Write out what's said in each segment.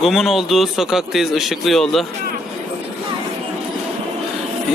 Gumun olduğu sokaktayız, ışıklı yolda.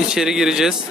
İçeri gireceğiz.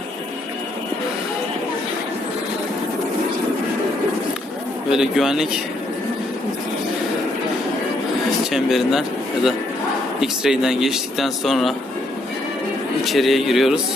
Böyle güvenlik çemberinden ya da X-ray'den geçtikten sonra içeriye giriyoruz.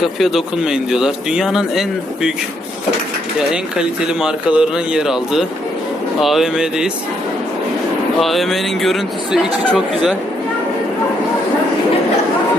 Kapıya dokunmayın diyorlar. Dünyanın en büyük ya en kaliteli markalarının yer aldığı AVM'deyiz. AVM'nin görüntüsü içi çok güzel.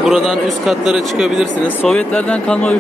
Buradan üst katlara çıkabilirsiniz. Sovyetlerden kalma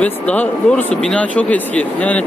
ve daha doğrusu bina çok eski. Yani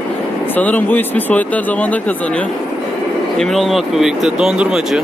sanırım bu ismi Sovyetler zamanında kazanıyor. Emin olmakla birlikte dondurmacı.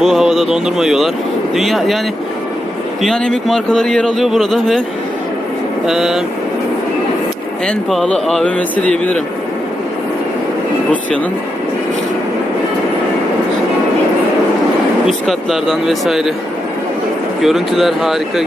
Bu havada dondurma yiyorlar. Dünya yani dünyanın en büyük markaları yer alıyor burada ve eee, en pahalı AVM'si diyebilirim. Rusya'nın. Üst katlardan vesaire. Görüntüler harika.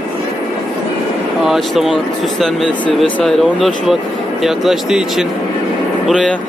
Ağaçlama süslenmesi vesaire. 14 Şubat yaklaştığı için buraya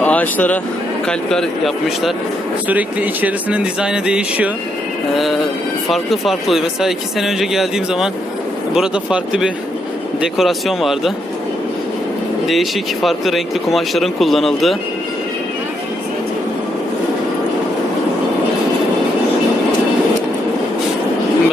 ağaçlara kalpler yapmışlar. Sürekli içerisinin dizaynı değişiyor. Ee, farklı farklı oluyor. Mesela iki sene önce geldiğim zaman burada farklı bir dekorasyon vardı. Değişik farklı renkli kumaşların kullanıldığı.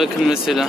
Bakın mesela.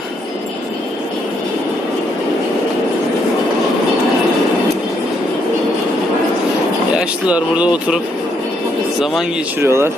Yaşlılar burada oturup zaman geçiriyorlar.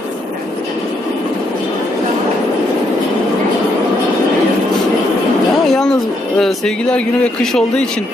Ya yalnız e, sevgiler günü ve kış olduğu için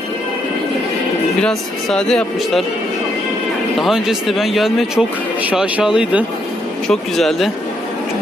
biraz sade yapmışlar. Daha öncesinde ben gelme çok şaşalıydı. Çok güzeldi.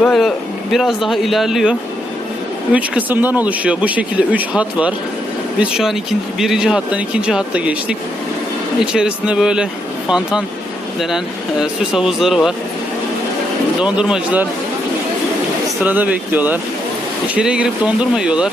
Böyle biraz daha ilerliyor. 3 kısımdan oluşuyor. Bu şekilde 3 hat var. Biz şu an ikinci, birinci hattan ikinci hatta geçtik. İçerisinde böyle fantan denen e, süs havuzları var. Dondurmacılar sırada bekliyorlar. İçeriye girip dondurma yiyorlar.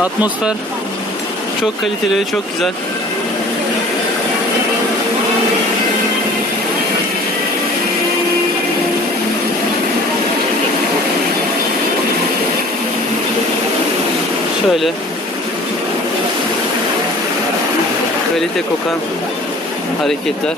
Atmosfer çok kaliteli ve çok güzel. Şöyle kalite kokan hareketler.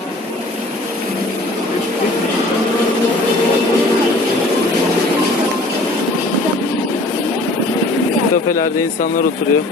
Kafelerde insanlar oturuyor.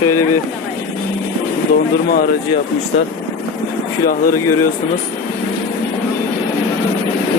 Şöyle bir dondurma aracı yapmışlar. Külahları görüyorsunuz.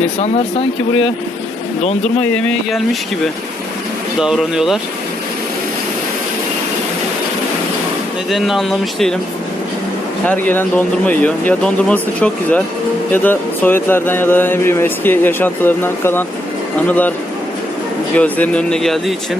İnsanlar sanki buraya dondurma yemeye gelmiş gibi davranıyorlar. Nedenini anlamış değilim. Her gelen dondurma yiyor. Ya dondurması da çok güzel ya da Sovyetlerden ya da ne bileyim eski yaşantılarından kalan anılar gözlerinin önüne geldiği için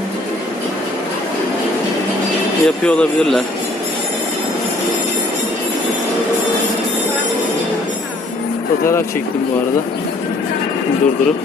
yapıyor olabilirler. Fotoğraf çektim bu arada. Durdurup.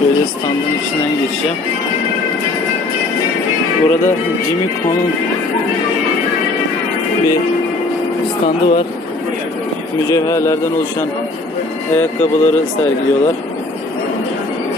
Şöyle standın içinden geçeceğim. Burada Jimmy Cohn'un bir standı var. Mücevherlerden oluşan ayakkabıları sergiliyorlar.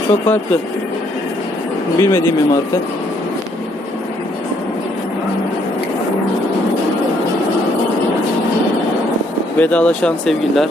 Çok farklı. Bilmediğim bir marka. Vedalaşan sevgililer.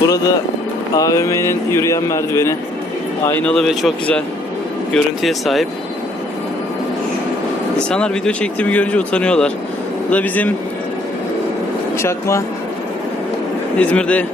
Burada AVM'nin yürüyen merdiveni aynalı ve çok güzel görüntüye sahip. İnsanlar video çektiğimi görünce utanıyorlar. Bu da bizim çakma İzmir'de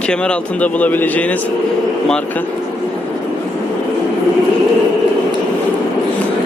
kemer altında bulabileceğiniz marka.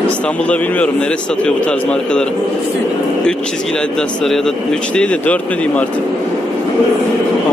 İstanbul'da bilmiyorum neresi satıyor bu tarz markaları. 3 çizgili Adidas'ları ya da 3 değil de 4 mü diyeyim artık.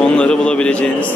Onları bulabileceğiniz.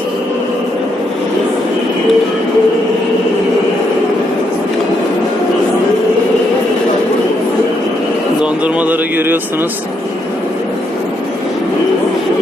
Dondurmaları görüyorsunuz.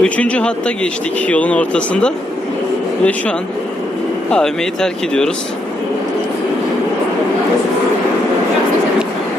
Üçüncü hatta geçtik yolun ortasında. Ve şu an AVM'yi terk ediyoruz.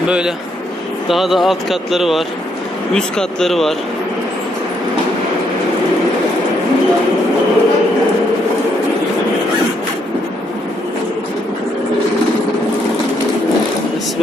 Böyle daha da alt katları var. Üst katları var.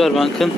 Siberbank'ın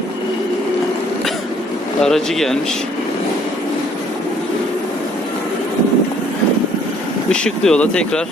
aracı gelmiş. Işıklı yola tekrar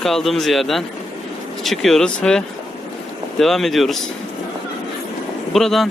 kaldığımız yerden çıkıyoruz ve devam ediyoruz. Buradan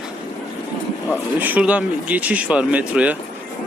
şuradan bir geçiş var metroya.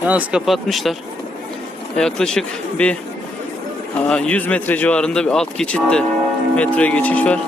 Yalnız kapatmışlar. Yaklaşık bir aa, 100 metre civarında bir alt geçitte metroya geçiş var.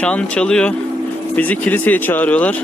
Çan çalıyor. Bizi kiliseye çağırıyorlar.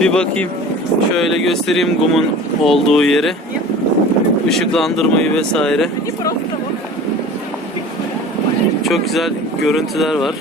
Bir bakayım. Şöyle göstereyim gumun olduğu yeri. Işıklandırmayı vesaire. Çok güzel görüntüler var.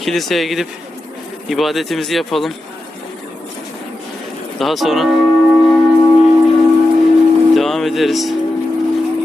Kiliseye gidip ibadetimizi yapalım. Daha sonra devam ederiz.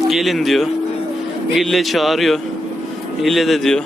Gelin diyor. İlle çağırıyor. İlle de diyor.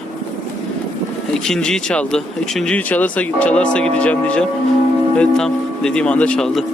İkinciyi çaldı. Üçüncüyü çalarsa çalarsa gideceğim diyeceğim. Ve tam dediğim anda çaldı.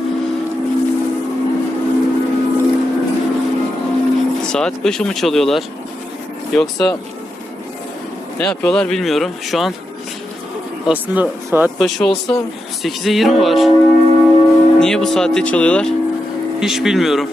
Saat başı mı çalıyorlar? Yoksa ne yapıyorlar bilmiyorum. Şu an aslında saat başı olsa 8'e 20 var. Niye bu saatte çalıyorlar? Hiç bilmiyorum.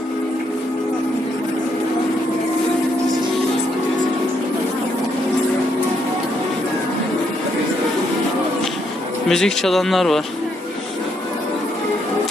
Müzik çalanlar var.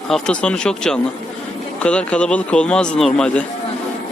Hafta sonu çok canlı. Bu kadar kalabalık olmazdı normalde.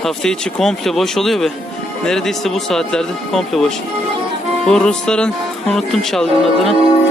Hafta içi komple boş oluyor ve neredeyse bu saatlerde komple boş. Bu Rusların unuttum çalgının adını.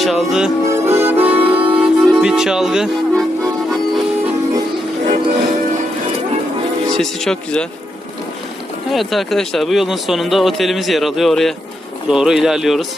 Çaldığı bir çalgı. Sesi çok güzel. Evet arkadaşlar bu yolun sonunda otelimiz yer alıyor. Oraya doğru ilerliyoruz.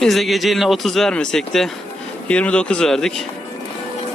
Biz de geceliğine 30 vermesek de 29 verdik.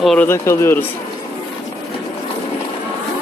Orada kalıyoruz.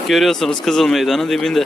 Görüyorsunuz Kızıl Meydan'ın dibinde.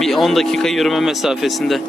Bir 10 dakika yürüme mesafesinde.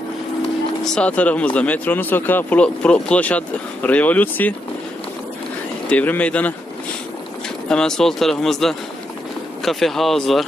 Sağ tarafımızda metronun sokağı Ploşad Revolüsyi Devrim Meydanı. Hemen sol tarafımızda Cafe House var.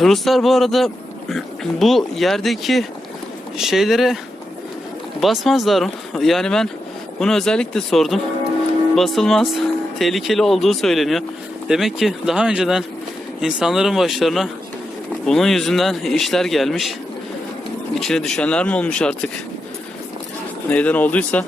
Ruslar bu arada bu yerdeki şeylere basmazlar. Yani ben bunu özellikle sordum. Basılmaz. Tehlikeli olduğu söyleniyor. Demek ki daha önceden insanların başlarına bunun yüzünden işler gelmiş. İçine düşenler mi olmuş artık? Neyden olduysa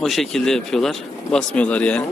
o şekilde yapıyorlar. Basmıyorlar yani.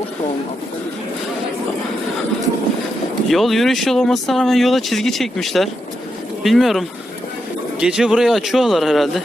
Yol yürüyüş yol olmasına rağmen yola çizgi çekmişler. Bilmiyorum. Gece burayı açıyorlar herhalde.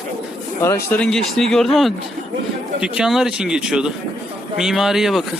Araçların geçtiğini gördüm ama dükkanlar için geçiyordu. Mimariye bakın.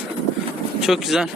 Çok güzel.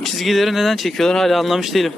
Bu çizgileri neden çekiyorlar hala anlamış değilim.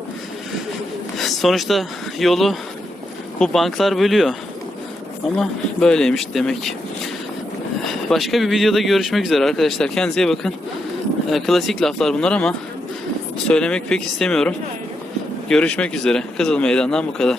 Sonuçta yolu bu banklar bölüyor. Ama böyleymiş demek. Başka bir videoda görüşmek üzere arkadaşlar. Kendinize iyi bakın. Ee, Klasik laflar bunlar ama söylemek pek istemiyorum. Görüşmek üzere. Kızıl Meydan'dan bu kadar.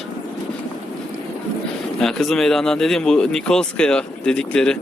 Yani Kızıl Meydan'dan dediğim bu Nikolskaya dedikleri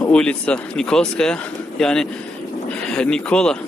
Ulitsa Nikolskaya yani Nikola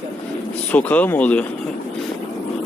sokağı mı oluyor?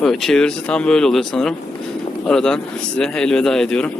Evet, çevirisi tam böyle oluyor sanırım. Aradan size elveda ediyorum.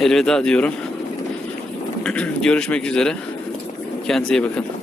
Elveda diyorum. Görüşmek üzere. Kendinize iyi bakın.